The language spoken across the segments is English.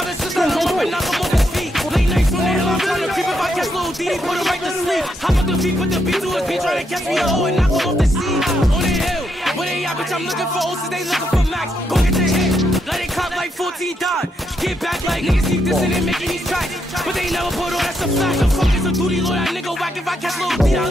I'm a sister, not full of the speak. Late nights on the hill, I'm trying to keep if I catch Lou D Put a right to sleep. Hop on the feet with the beach to a P trying to catch me. And I go off the C on the hill. What they have looking for O's, they looking for Max. Go get the hit, let it cop like 14 dot. Get back like niggas keep dissing and making these tracks. But they never put on, that's a fact. The fuck is a duty, Lord, that nigga whack. If I catch little D, I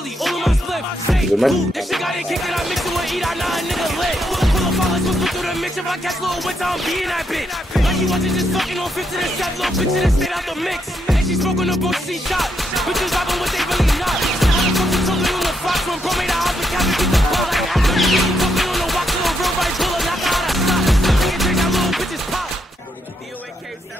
Charlie, all of my. Say, ooh, this shit got it kicked and I mix it with eat, I nine nigga lit. Pull up, pull up, follow, whisper through the mix. If I catch little winter, I'm being that bitch. Like he wasn't just fucking on 50 to 7, little bitch that stayed out the mix. And she smoking the bush, she shot. Bitches rapping with they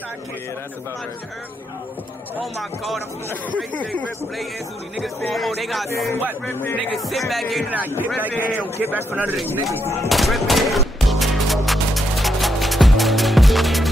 Yeah, that's about right. Oh my god, I'm from Ray J, Rip, Blade, and Zuli. Niggas feel, oh, they got sweat. Niggas sit back in and I get back in. Don't get back for none of these niggas. Rip it.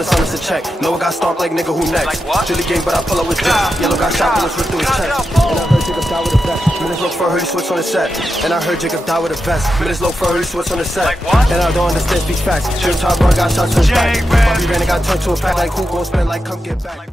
Tryna sign us a check. No, got stomped like nigga, who next? Like the game, but I pull up with death. Yellow got shot, bullets rip through his chest. And I heard Jacob die with a vest. Minutes low for her, he switch on the set. And I heard Jacob die with a vest. Minutes low for her, he switch on the set. And I don't understand speech facts. Jim Top Bar got shot to his back. Bobby ran got turned to a pack like who gon' spend like come get back.